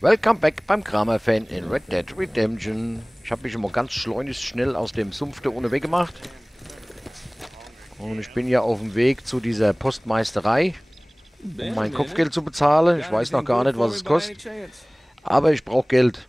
Welcome back beim Kramer-Fan in Red Dead Redemption. Ich habe mich immer ganz schleunigst schnell aus dem Sumpf da ohne weggemacht. Und ich bin ja auf dem Weg zu dieser Postmeisterei, um mein Kopfgeld zu bezahlen. Ich weiß noch gar nicht, was es kostet. Aber ich brauche Geld.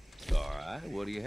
What you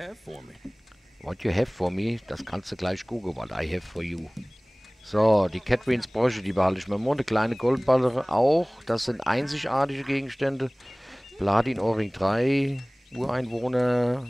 have for me, das kannst du gleich googeln. What I have for you. So, die Catherines Brosche, die behalte ich mir mal. Eine kleine Goldballer auch. Das sind einzigartige Gegenstände. Platin Ohrring 3, Ureinwohner,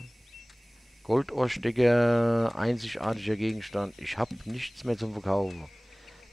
Goldohrstecker, einzigartiger Gegenstand. Ich habe nichts mehr zum Verkaufen.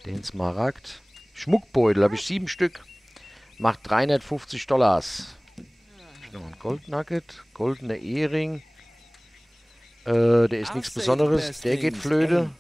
Den Smaragd. Schmuckbeutel habe ich sieben Stück. Macht 350 Dollars. Noch ein Goldnugget, goldener Ehering. Äh, der ist nichts Besonderes. Der geht flöte.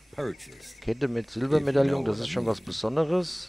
Kette mit Silbermedaillon, das ist schon was Besonderes.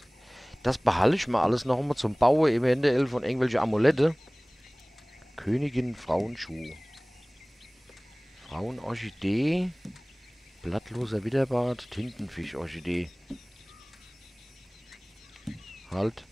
Das behalte ich mal alles noch einmal zum Bauen eventuell von irgendwelche Amulette. Königin Frauenschuh. Frauenorchidee. Blattloser Widerbart. Tintenfischorchidee. Halt.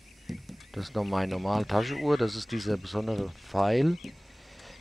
Das ist noch meine normale Taschenuhr. Das ist dieser besondere Pfeil.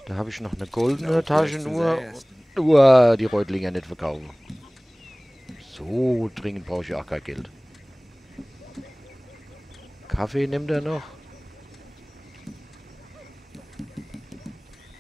Da habe ich noch eine goldene Taschenuhr. Uah, die Reutlinger nicht verkaufen. So dringend brauche ich auch kein Geld. Kaffee nimmt er noch.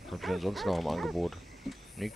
Was habe ich denn sonst noch im Angebot? Nix.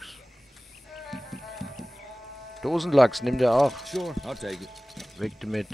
Dosenlachs nimmt er auch. Weg damit.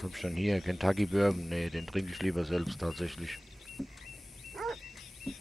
Was hab hier? Kentucky Bourbon. Ne, den trinke ich lieber selbst tatsächlich.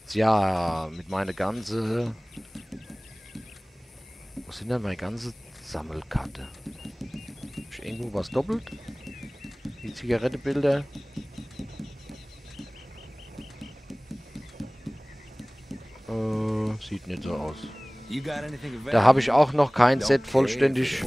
Tja, mit meiner ganze... Wo sind denn meine ganze Sammelkarte? Hab irgendwo was doppelt? Die Zigarettebilder. Äh, sieht nicht so aus. Da habe ich auch noch kein Set vollständig.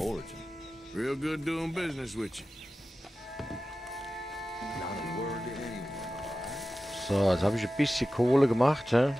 So, jetzt habe ich ein bisschen Kohle gemacht. Hä?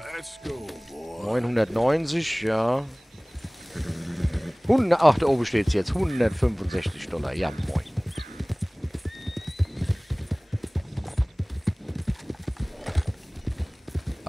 990, ja. 100, ach, da oben steht es jetzt. 165 Dollar. Ja, moin.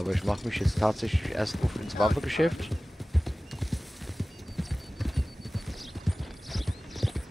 Aber ich mache mich jetzt tatsächlich erst auf ins Waffengeschäft.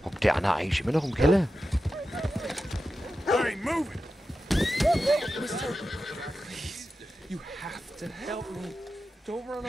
Hockt der Anna eigentlich immer noch im Keller?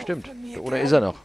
Stimmt, da oder ist er noch?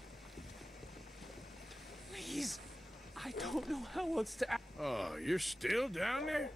Oh, you're still down there?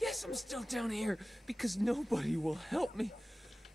Yes, I'm still down here because nobody will help me.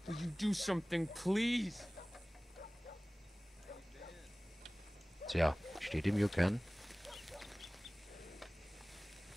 Will you do something, please? Tja, steht ihm hier gern.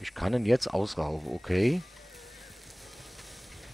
Ich kann ihn jetzt ausrauben, okay.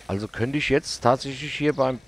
Also könnte ich jetzt tatsächlich hier beim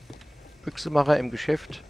Büchsemacher im Geschäft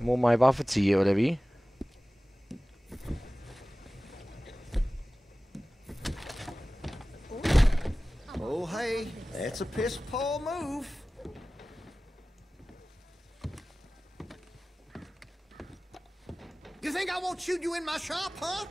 wo meine Waffe ziehe, oder wie? Oh hey, that's a piss poor move. You think I won't shoot you in my shop, huh?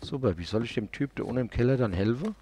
Super, wie soll ich dem Typ da unten im Keller dann helfen?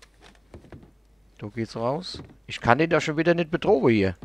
Da geht's raus. Ich kann den da schon wieder nicht bedrohen hier.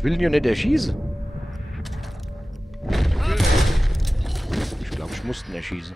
Ich will ihn ja nicht erschießen. Ich glaube, ich musste ihn erschießen.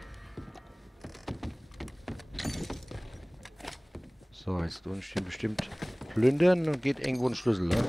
So, jetzt unten stehen bestimmt plündern und geht irgendwo ein Schlüssel, ne?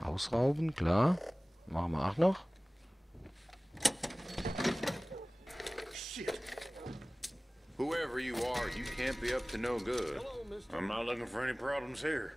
Ausrauben, klar. Machen wir auch noch. Up to no good. Hello, I'm not looking for any problems here.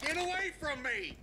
Get away from me!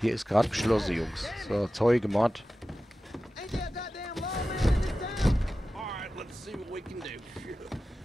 Hier ist gerade geschlossen, Jungs. So, Zeuge Mord. see what we can do.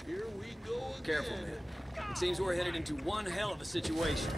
Here we go. Careful, man. Seems we're headed into one hell of a situation.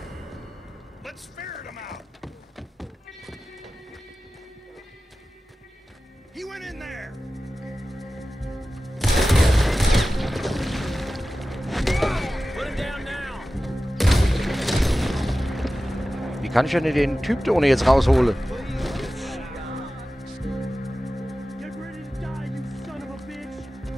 Kann ich denn den Typ da ohne jetzt raushole?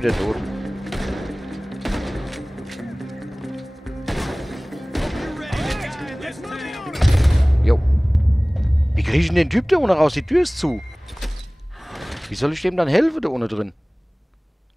Gleich wieder tot. Jo. Wie kriege ich denn den Typ da ohne raus? Die Tür ist zu. Wie soll ich dem dann helfen da ohne drin?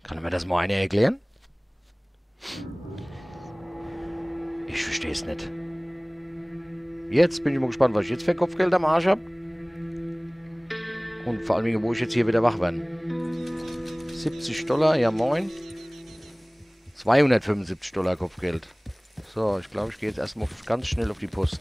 Kann mir das mal einer erklären? Ich verstehe es nicht. Jetzt bin ich mal gespannt, was ich jetzt für Kopfgeld am Arsch habe. Und vor allem, wo ich jetzt hier wieder wach werde. 70 Dollar, ja moin. 275 Dollar Kopfgeld. So, ich glaube, ich gehe jetzt erstmal ganz schnell auf die Post.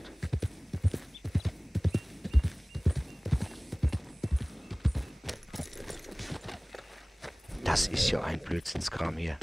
Das ist ja ein Blödsinnskram hier.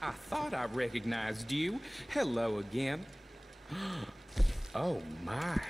I thought I recognized you. Hello again. Oh my,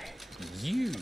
you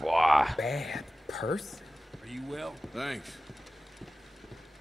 Boah. bad person. Are you well? Thanks.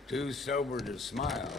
Too sober to smile.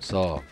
So,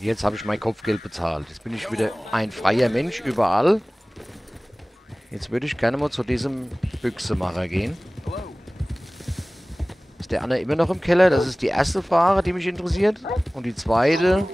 jetzt habe ich mein Kopfgeld bezahlt. Jetzt bin ich wieder ein freier Mensch überall. Jetzt würde ich gerne mal zu diesem Büchsemacher gehen. Ist der Anna immer noch im Keller? Das ist die erste Frage, die mich interessiert. Und die zweite...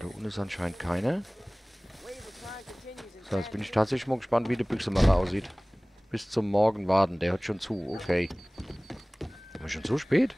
Da unten ist anscheinend keiner. So, jetzt bin ich tatsächlich mal gespannt, wie der Büchsemacher aussieht. Bis zum Morgen warten. Der hört schon zu. Okay. Sind wir schon so spät?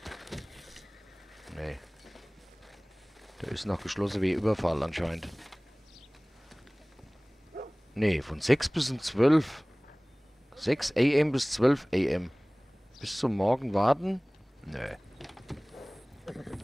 Nee. Der ist noch geschlossen wie Überfall anscheinend. Nee, von 6 bis um 12. 6 am bis 12 am. Bis zum Morgen warten? Nee.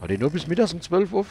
Hat er nur bis mittags um 12 Uhr?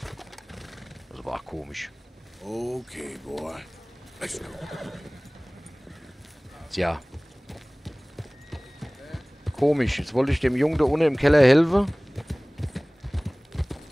Das war komisch. Okay, boy. Let's go. Tja. Komisch. Jetzt wollte ich dem Jungen da unten im Keller helfen.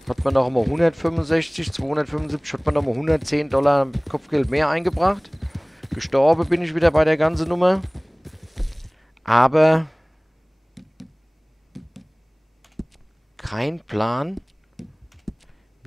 Hat man noch mal 165, 275, hat man noch mal 110 Dollar Kopfgeld mehr eingebracht. Gestorben bin ich wieder bei der ganzen Nummer. Aber kein Plan,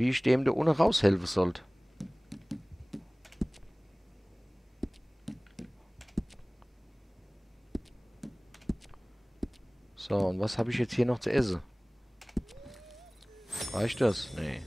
wie ich dem da ohne raushelfen sollte. So, und was habe ich jetzt hier noch zu essen? Reicht das? Nee.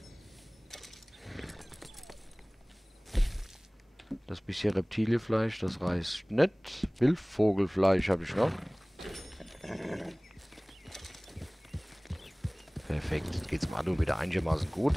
Das bisschen Reptilienfleisch, das reicht nicht. Wildvogelfleisch habe ich noch. Perfekt. Geht's Manu wieder einigermaßen gut.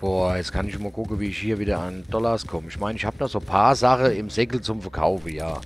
Boah, jetzt kann ich mal gucken, wie ich hier wieder an Dollars komme. Ich meine, ich habe noch so ein paar Sachen im Säckel zum Verkaufen, ja.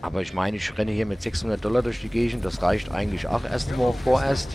Aber ich meine, ich renne hier mit 600 Dollar durch die Gegend. Das reicht eigentlich auch erst mal vorerst.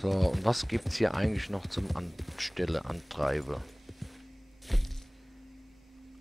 So, und was gibt es hier eigentlich noch zum Anstelle, Antreibe?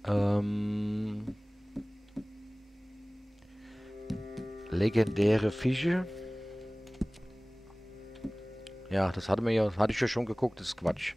Ähm... Legendäre Fische. Ja, das hatte, mir ja, hatte ich ja schon geguckt, das ist Quatsch.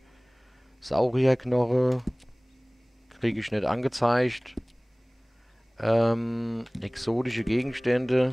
Saurierknorre. Kriege ich nicht angezeigt. Ähm, exotische Gegenstände.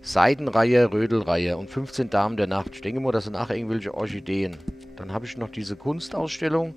Seidenreihe, Rödelreihe und 15 Damen der Nacht. Ich denke mal, das sind auch irgendwelche Orchideen. Dann habe ich noch diese Kunstausstellung.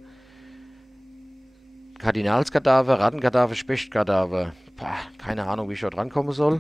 Kardinalskadaver, Rattenkadaver, Spechtkadaver. Pah, keine Ahnung, wie ich da drankommen soll.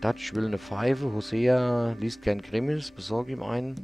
Dutch will eine Pfeife. Hosea liest gern Krimis. Besorge ihm einen.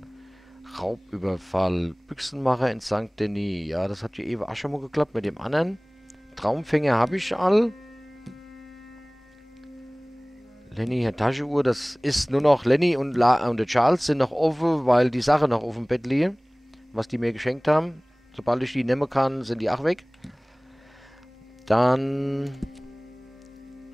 Raubüberfall. Büchsenmacher in St. Denis. Ja, das hat ja eben auch schon mal geklappt mit dem anderen. Traumfänger habe ich all. Lenny, Herr Taschenuhr, das ist nur noch Lenny und, La und der Charles sind noch offen, weil die Sache noch auf dem Bett liegt, was die mir geschenkt haben. Sobald ich die nehmen kann, sind die auch weg. Dann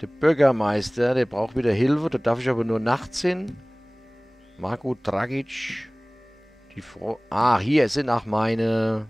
der Bürgermeister, der braucht wieder Hilfe, da darf ich aber nur nachts hin. Marco Dragic. Die Frau. Ah, hier sind auch meine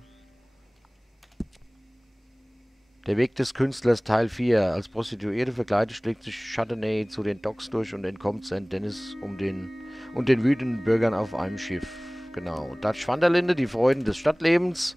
der Weg des Künstlers Teil 4. Als Prostituierte verkleidet schlägt sich Chardonnay zu den Docks durch und entkommt St. Dennis um den, und den wütenden Bürgern auf einem Schiff. Genau. Dutch Vanderlinde, die Freuden des Stadtlebens.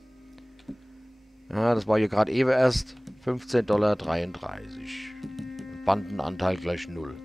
Ja, das war hier gerade eben erst. 15,33 Dollar. Bandenanteil gleich 0.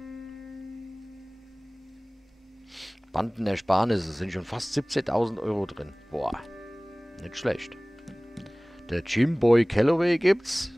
Bandenersparnisse sind schon fast 17.000 Euro drin. Boah, nicht schlecht. Der Jimboy Calloway gibt's.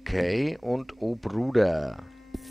Okay, und Oh Bruder.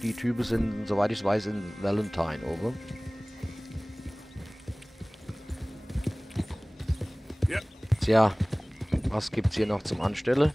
Die Typen sind, soweit ich weiß, in Valentine, over. Ja. Tja, was gibt's hier noch zum Anstelle?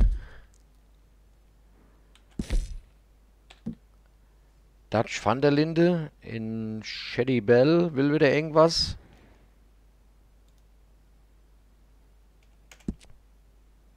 Dutch van der Linde in Shady Bell. Will wieder irgendwas?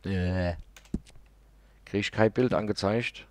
Äh. Krieg ich kein Bild angezeigt.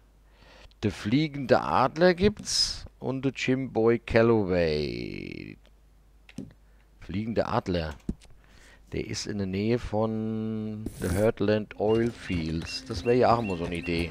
Der fliegende Adler gibt's und der Jimboy Calloway. Fliegende Adler. Der ist in der Nähe von The Hurtland Oil Fields. Das wäre ja auch mal so eine Idee.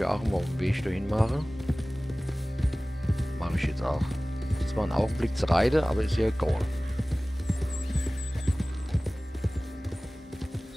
Ja auch mal auf den Weg dahin machen. Mache ich jetzt auch. Zwar ein Augenblick zur Reide, aber ist ja egal.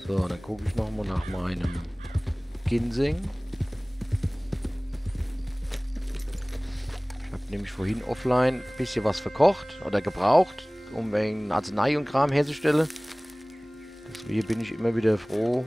So, dann gucke ich nochmal nach meinem Ginseng. Ich habe nämlich vorhin offline ein bisschen was verkocht oder gebraucht, um ein Arznei und Kram herzustellen. Deswegen bin ich immer wieder froh,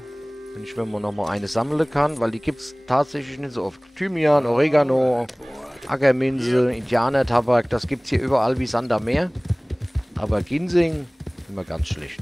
wenn ich mir mal nochmal eine sammeln kann, weil die gibt es tatsächlich nicht so oft. Thymian, Oregano, Ackerminze, Indianertabak, das gibt es hier überall wie Sand am Meer. Aber Ginseng immer ganz schlecht.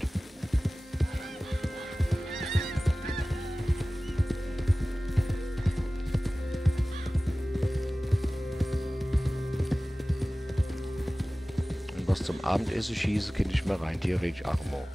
Und was zum Abendessen schieße, kann ich mir rein theoretisch auch mal.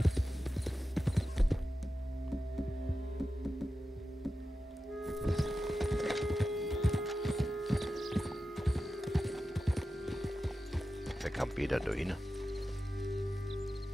Hin?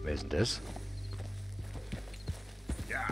Wer ist denn das? Ja.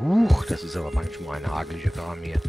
Huch, das ist aber manchmal ein hageliger Kram hier.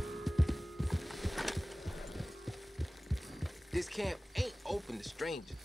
This camp ain't open to strangers.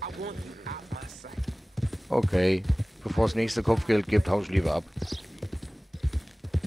I want you out my sight. Okay, bevor es nächste Kopfgeld gibt, hau ich lieber ab.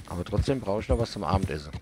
Aber trotzdem brauche ich noch was zum Abendessen.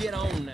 Get on now.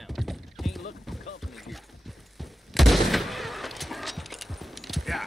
Ain't looking for company here. Ja.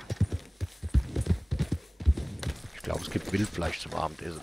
Ich glaube, es gibt Wildfleisch zum Abendessen.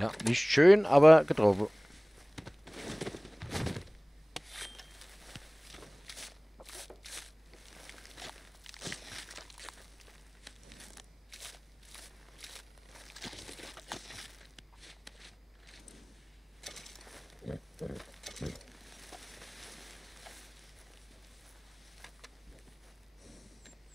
Ja, nicht schön, aber getroffen.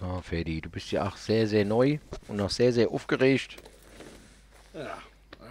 So, Fedi, du bist ja auch sehr, sehr neu und noch sehr, sehr aufgeregt. Yeah,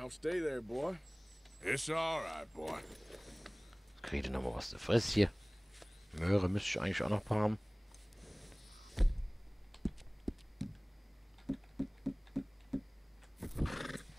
I'll stay there, boy. It's all right, boy. kriege ich nochmal was zu fressen hier. Möhre müsste ich eigentlich auch noch haben.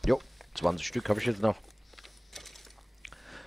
Jo, 20 Stück habe ich jetzt noch.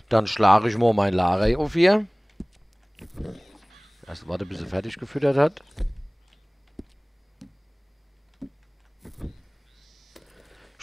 Dann schlage ich mal mein Lager auf hier. Erst warte, bis er fertig gefüttert hat.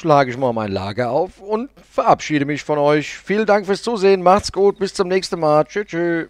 Schlage ich mal mein Lager auf und verabschiede mich von euch. Vielen Dank fürs Zusehen. Macht's gut. Bis zum nächsten Mal. Tschüss. tschüss.